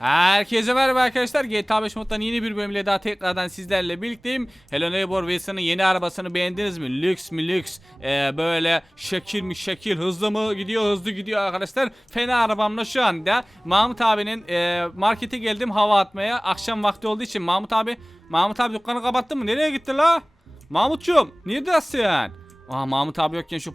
Herkese merhaba arkadaşlar. GTA 5 moddan yeni bir bölümle daha tekrardan sizlerle birlikteyim. Hello Neighbor Wilson'ın yeni arabasını beğendiniz mi? Lüks mü lüks? Ee, böyle şekil mi şekil? Hızlı mı gidiyor? Hızlı gidiyor arkadaşlar. Fena arabamla şu anda Mahmut abinin e, markete geldim hava atmaya. Akşam vakti olduğu için Mahmut abi Mahmut abi dükkanı kapattı mı? Nereye gitti la? Mahmutcuğum neredesin? Aa, Mahmut abi yokken şu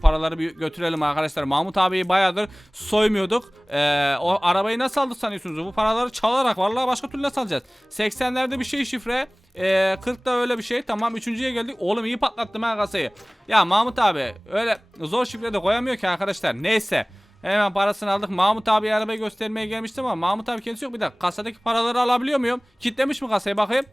paraları bir götürelim arkadaşlar. Mahmut abiyi bayağıdır soymuyorduk. Ee, o arabayı nasıl aldık sanıyorsunuz? Bu paraları çalarak vallahi başka türlü nasıl alacağız? 80'lerde bir şey şifre. Ee, 40'da öyle bir şey. Tamam üçüncüye geldik. Oğlum iyi patlattım ha kasayı. Ya Mahmut abi öyle zor şifre de koyamıyor ki arkadaşlar. Neyse. Hemen parasını aldık. Mahmut abi arabayı göstermeye gelmiştim ama Mahmut abi kendisi yok. Bir dakika kasadaki paraları alabiliyor muyum? Kitlemiş mi kasayı bakayım?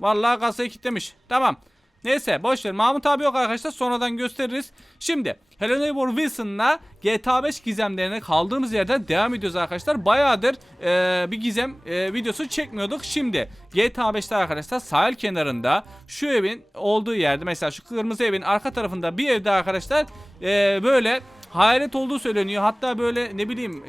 Vallahi kasayı kitlemiş. Tamam. Neyse boş ver. Mahmut abi yok arkadaşlar. Sonradan gösteririz. Şimdi Hello Neighbor Wilson'la GTA 5 gizemlerine kaldığımız yerden devam ediyoruz arkadaşlar. Bayağıdır e, bir gizem e, videosu çekmiyorduk. Şimdi GTA 5'te arkadaşlar sahil kenarında şu evin olduğu yerde mesela şu kırmızı evin arka tarafında bir evde arkadaşlar e, böyle hayalet olduğu söyleniyor. Hatta böyle ne bileyim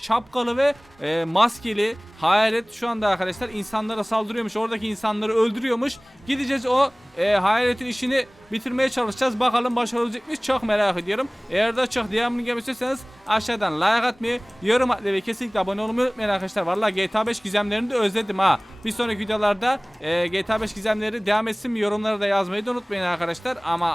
şapkalı ve e, maskeli hayalet şu anda arkadaşlar insanlara saldırıyormuş. Oradaki insanları öldürüyormuş. Gideceğiz o e, hayaletin işini bitirmeye çalışacağız. Bakalım başarabilecek miyiz? Çok merak ediyorum. Eğer de çok devamını istiyorsanız aşağıdan like atmayı, yorum atmayı ve kesinlikle abone olmayı unutmayın arkadaşlar. Vallahi GTA 5 gizemlerini de özledim ha. Bir sonraki videolarda e, GTA 5 gizemleri devam etsin mi yorumlara da yazmayı da unutmayın arkadaşlar. Ama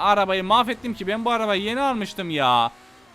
arabayı mahvettim ki ben bu arabayı yeni almıştım ya.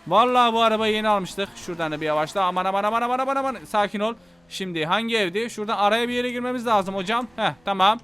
Vallahi bu arabayı yeni almıştık. Şuradan da bir yavaşla. Aman aman aman aman aman aman. Sakin ol. Şimdi hangi evdi? Şuradan araya bir yere girmemiz lazım hocam. Heh tamam.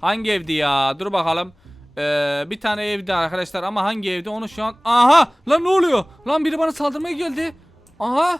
Hangi evdi ya? Dur bakalım. Ee, bir tane evdi arkadaşlar ama hangi evdi onu şu an... Aha! Lan ne oluyor? Lan biri bana saldırmaya geldi. Aha!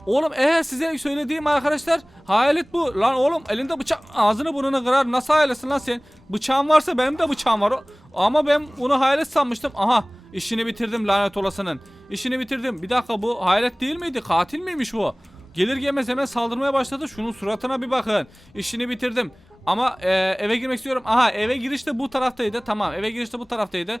Oğlum eğer size söylediğim arkadaşlar hayalet bu. Lan oğlum elinde bıçak ağzını burnunu kırar. Nasıl hayaletsin lan sen? Bıçağın varsa benim de bıçağım var. Ama ben bunu hayalet sanmıştım. Aha! İşini bitirdim lanet olasının. İşini bitirdim. Bir dakika bu hayalet değil miydi? Katil miymiş bu? Gelir gelmez hemen saldırmaya başladı. Şunun suratına bir bakın. İşini bitirdim. Ama e, eve girmek istiyorum. Aha eve giriş de bu taraftaydı. Tamam eve giriş de bu taraftaydı.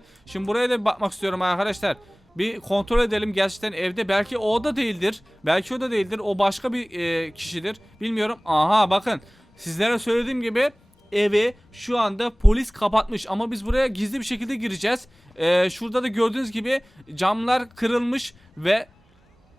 Şimdi buraya da bir bakmak istiyorum arkadaşlar. Bir kontrol edelim gerçekten evde. Belki o da değildir. Belki o da değildir. O başka bir e, kişidir. Bilmiyorum. Aha bakın. Sizlere söylediğim gibi evi şu anda polis kapatmış. Ama biz buraya gizli bir şekilde gireceğiz. E, şurada da gördüğünüz gibi camlar kırılmış ve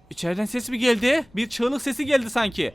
içeriden ses mi geldi? Bir çığlık sesi geldi sanki.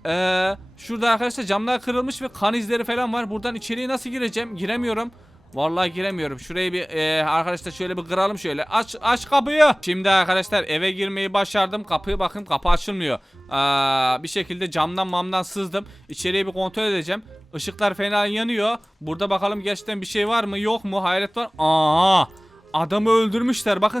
Ee, şurada arkadaşlar camlar kırılmış ve kan izleri falan var. Buradan içeriye nasıl gireceğim? Giremiyorum. Vallahi giremiyorum. Şurayı bir e, arkadaşlar şöyle bir kıralım şöyle. Aç aç kapıyı. Şimdi arkadaşlar eve girmeyi başardım. Kapıyı bakın kapı açılmıyor. Aa, bir şekilde camdan mamdan sızdım. İçeriye bir kontrol edeceğim. Işıklar fena yanıyor. Burada bakalım gerçekten bir şey var mı? Yok mu? Hayalet var. Aa! Adamı öldürmüşler. Bakın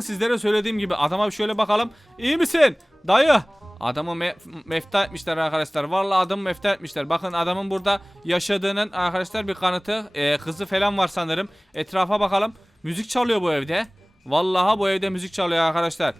sizlere söylediğim gibi. Adama bir şöyle bakalım. İyi misin? Dayı. Adamı me mefta etmişler arkadaşlar. Vallahi adamı mefta etmişler. Bakın adamın burada yaşadığının arkadaşlar bir kanıtı. Ee, kızı falan var sanırım. Etrafa bakalım. Müzik çalıyor bu evde. Vallahi bu evde müzik çalıyor arkadaşlar.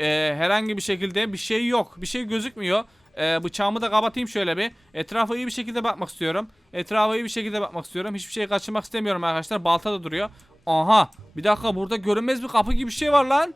Ee, herhangi bir şekilde bir şey yok. Bir şey gözükmüyor. Ee, bıçağımı da kapatayım şöyle bir. Etrafa iyi bir şekilde bakmak istiyorum. Etrafa iyi bir şekilde bakmak istiyorum. Hiçbir şey kaçırmak istemiyorum arkadaşlar. Balta da duruyor. Aha. Bir dakika burada görünmez bir kapı gibi bir şey var lan.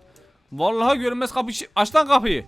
Vallahi görünmez kapı. Aç lan kapıyı.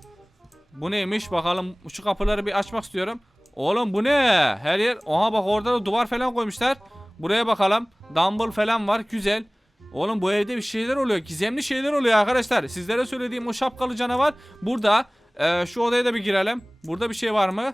Bu neymiş bakalım şu kapıları bir açmak istiyorum. Oğlum bu ne? Her yer. Oha bak orada da duvar falan koymuşlar. Buraya bakalım. Dumble falan var. Güzel. Oğlum bu evde bir şeyler oluyor. Gizemli şeyler oluyor arkadaşlar. Sizlere söylediğim o şapkalı canavar burada. Ee, şu odaya da bir girelim. Burada bir şey var mı?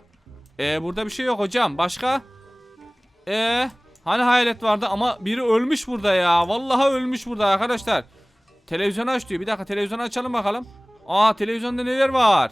Ee, burada bir şey yok hocam. Başka? Ee, hani hayalet vardı ama biri ölmüş burada ya. Vallahi ölmüş burada arkadaşlar. Televizyonu aç diyor. Bir dakika televizyonu açalım bakalım. Aa televizyonda neler var?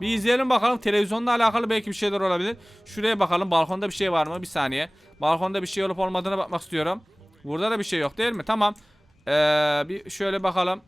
Bir izleyelim bakalım televizyonla alakalı belki bir şeyler olabilir. Şuraya bakalım balkonda bir şey var mı? Bir saniye. Balkonda bir şey olup olmadığına bakmak istiyorum. Burada da bir şey yok değil mi? Tamam. Ee, bir şöyle bakalım.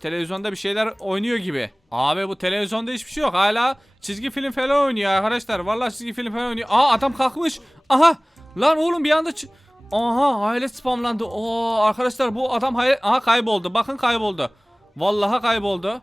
Televizyonda bir şeyler oynuyor gibi. Abi bu televizyonda hiçbir şey yok. Hala çizgi film falan oynuyor arkadaşlar. Vallahi çizgi film falan oynuyor. Aa adam kalkmış. Aha. Lan oğlum bir anda Aha hayalet spamlandı. Oo arkadaşlar bu adam hayalet aha kayboldu. Bakın kayboldu. Vallahi kayboldu.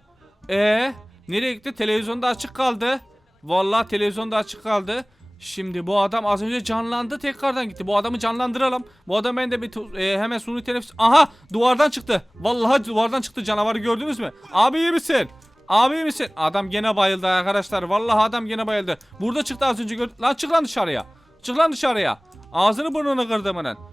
Ee nereye gitti? Televizyonda açık kaldı. Vallahi televizyonda açık kaldı. Şimdi bu adam az önce canlandı tekrardan gitti. Bu adamı canlandıralım. Bu adam ben de bir e, hemen suni teneffüs. Aha duvardan çıktı. Vallahi duvardan çıktı canavarı gördünüz mü? Abi iyi misin? Abi misin? Adam gene bayıldı arkadaşlar. Vallahi adam gene bayıldı. Burada çıktı az önce gördüm. Lan çık lan dışarıya. Çık lan dışarıya. Ağzını burnunu kırdımının.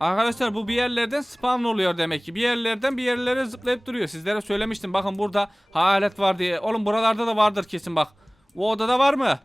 Arkadaşlar bu bir yerlerden spawn oluyor demek ki. Bir yerlerden bir yerlere zıplayıp duruyor. Sizlere söylemiştim. Bakın burada hayalet var diye. Oğlum buralarda da vardır kesin bak. O odada var mı?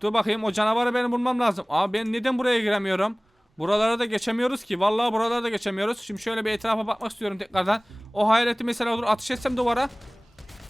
Dur bakayım o canavarı benim bulmam lazım. Abi ben neden buraya giremiyorum? Buralara da geçemiyoruz ki. Vallahi buralara da geçemiyoruz. Şimdi şöyle bir etrafa bakmak istiyorum tekrardan. O hayaleti mesela dur ateş etsem duvara.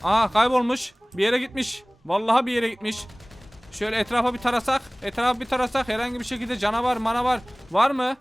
Aa kaybolmuş. Bir yere gitmiş. Vallahi bir yere gitmiş. Şöyle etrafa bir tarasak. Etrafa bir tarasak herhangi bir şekilde canavar manavar var mı?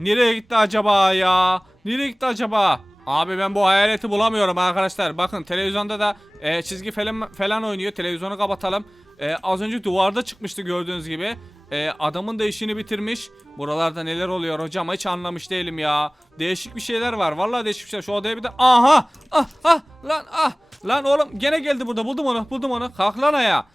Nereye gitti acaba ya? Nereye gitti acaba? Abi ben bu hayaleti bulamıyorum arkadaşlar. Bakın televizyonda da e, çizgi falan, falan oynuyor. Televizyonu kapatalım. E, az önce duvarda çıkmıştı gördüğünüz gibi. E, adamın da işini bitirmiş. Buralarda neler oluyor hocam hiç anlamış değilim ya. Değişik bir şeyler var. Vallahi değişik bir şeyler. Şu odaya bir de aha ah ah lan ah lan oğlum gene geldi burada. Buldum onu. Buldum onu. Kalk lan ayağa.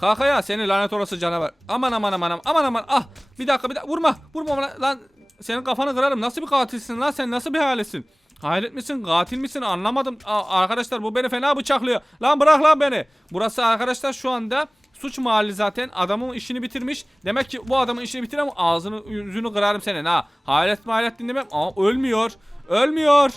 Kalk ayağa seni lanet olası canavar. Aman aman aman aman aman aman ah bir dakika bir dakika vurma vurma lan, lan senin kafanı kırarım. Nasıl bir katilsin lan sen nasıl bir hayaletsin? Hayalet misin katil misin anlamadım. Aa, arkadaşlar bu beni fena bıçaklıyor. Lan bırak lan beni. Burası arkadaşlar şu anda suç mahalli zaten. Adamın işini bitirmiş. Demek ki bu adamın işini bitir ama ağzını yüzünü kırarım senin ha. Hayalet mahalet dinlemem. Aa ölmüyor. Ölmüyor.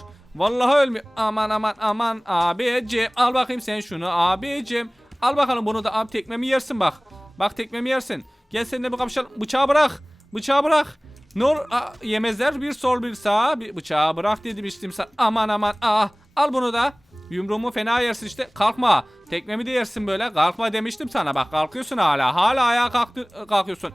Vallahi ölmüyor. Aman aman aman abicim. Al bakayım sen şunu abicim. Al bakalım bunu da abi tekmemi yersin bak. Bak tekmemi yersin. Gel seninle bir kapışalım. Bıçağı bırak. Bıçağı bırak. Ne olur Aa, yemezler bir sol bir sağ bir bıçağı bırak dedim içtim sen aman aman ah al bunu da yumruğumu fena yersin işte kalkma tekmemi de yersin böyle kalkma demiştim sana bak kalkıyorsun hala hala ayağa kalktı, kalkıyorsun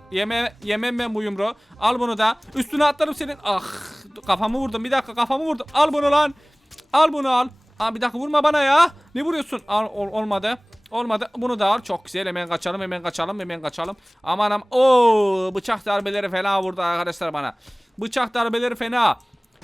yeme yemem ben bu yumruğu al bunu da üstüne atlarım senin ah kafamı vurdum bir dakika kafamı vurdum al bunu lan al bunu al Aa, bir dakika vurma bana ya ne vuruyorsun al ol- olmadı Olmadı. Bunu da al. Çok güzel. Hemen kaçalım. Hemen kaçalım. Hemen kaçalım. Aman aman. Oo, bıçak darbeleri fena vurdu arkadaşlar bana. Bıçak darbeleri fena.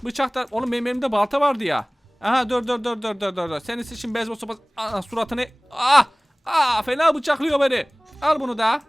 Bıçak dar... Oğlum benim elimde balta vardı ya. Aha dur dur dur dur dur dur. Senin için bezbol sopası. Aa, suratını. Ah! Ah! Fena bıçaklıyor beni. Al bunu da.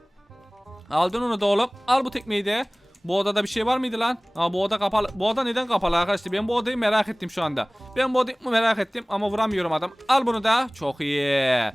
Aldın onu da oğlum. Al bu tekmeyi de. Bu odada bir şey var mıydı lan? Aa bu oda kapalı. Bu oda neden kapalı arkadaşlar? Ben bu odayı merak ettim şu anda. Ben bu odayı merak ettim ama vuramıyorum adam. Al bunu da. Çok iyi.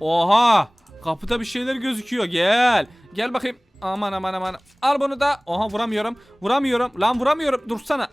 Oha! Kapıda bir şeyler gözüküyor. Gel. Gel bakayım. Aman aman aman. Al bunu da. Oha vuramıyorum. Vuramıyorum. Lan vuramıyorum. Dursana.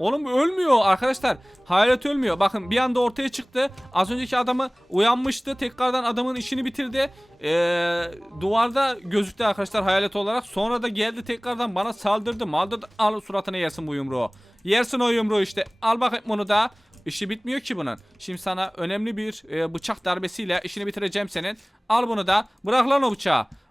Oğlum ölmüyor arkadaşlar. Hayalet ölmüyor. Bakın bir anda ortaya çıktı. Az önceki adamı uyanmıştı. Tekrardan adamın işini bitirdi. Ee, duvarda gözüktü arkadaşlar hayalet olarak. Sonra da geldi tekrardan bana saldırdı. Maldırdı. Al suratına yersin bu yumruğu. Yersin o yumruğu işte. Al bakayım bunu da. İşi bitmiyor ki bunun. Şimdi sana önemli bir e, bıçak darbesiyle işini bitireceğim senin. Al bunu da. Bırak lan o bıçağı.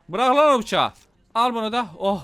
Bırak lan o bıçağı. Al bunu da. Oh.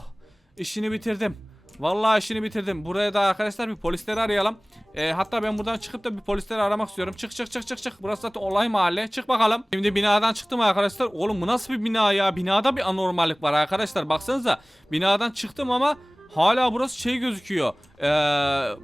İşini bitirdim. Vallahi işini bitirdim. Buraya da arkadaşlar bir polisleri arayalım. E, hatta ben buradan çıkıp da bir polisleri aramak istiyorum. Çık çık çık çık çık. Burası zaten olay mahalle. Çık bakalım. Şimdi binadan çıktım arkadaşlar. Oğlum bu nasıl bir bina ya? Binada bir anormallik var arkadaşlar. Baksanıza. Binadan çıktım ama Hala burası şey gözüküyor. Ee,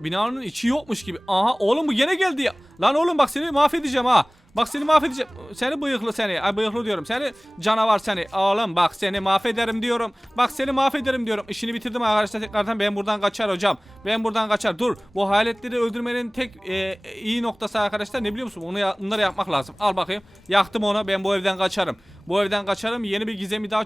binanın içi yokmuş gibi. Aha oğlum bu gene geldi ya. Lan oğlum bak seni mahvedeceğim ha. Bak seni mahvedeceğim. Seni bıyıklı seni. Ay bıyıklı diyorum. Seni canavar seni. Oğlum bak seni mahvederim diyorum. Bak seni mahvederim diyorum. İşini bitirdim arkadaşlar tekrardan. Ben buradan kaçar hocam. Ben buradan kaçar. Dur. Bu hayaletleri öldürmenin tek e, iyi noktası arkadaşlar ne biliyor musun? Ya, bunları yapmak lazım. Al bakayım. Yaktım onu. Ben bu evden kaçarım. Bu evden kaçarım. Yeni bir gizemi daha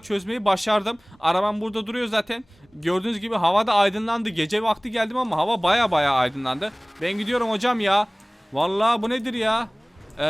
çözmeyi başardım. Arabam burada duruyor zaten. Gördüğünüz gibi havada aydınlandı. Gece vakti geldim ama hava baya baya aydınlandı. Ben gidiyorum hocam ya. Vallahi bu nedir ya? Ee,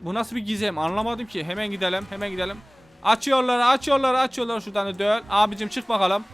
bu nasıl bir gizem anlamadım ki. Hemen gidelim hemen gidelim. Aç yolları aç yolları aç yolları şuradan dön. Abicim çık bakalım.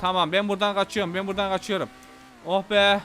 Tamam ben buradan kaçıyorum ben buradan kaçıyorum. Oh be.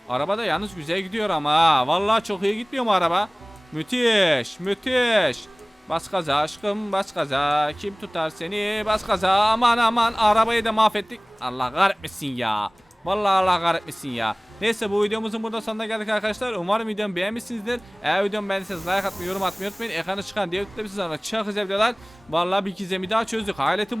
Araba da yalnız güzel gidiyor ama. Vallahi çok iyi gitmiyor mu araba? Müthiş müthiş. Bas gaza aşkım bas gaza. Kim tutar seni bas gaza. Aman aman arabayı da mahvettik. Allah kahretmesin ya. Vallahi Allah kahretmesin ya. Neyse bu videomuzun burada sonuna geldik arkadaşlar. Umarım videomu beğenmişsinizdir. Eğer videomu beğendiyseniz like atmayı, yorum atmayı unutmayın. Ekrana çıkan diğer tıklayabilirsiniz ama çok güzel videolar. Vallahi bir gizemi daha çözdük. Hayaleti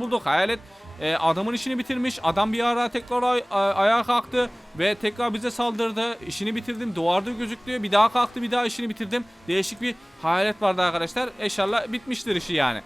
bulduk. Hayalet e, adamın işini bitirmiş. Adam bir ara tekrar ay- ayağa kalktı ve tekrar bize saldırdı. İşini bitirdim. Duvarda gözüktü. Bir daha kalktı. Bir daha işini bitirdim. Değişik bir hayalet vardı arkadaşlar. İnşallah bitmiştir işi yani.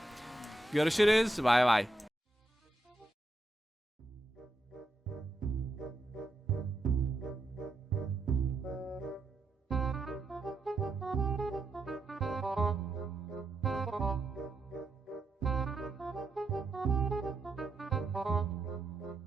Görüşürüz. Bay bay.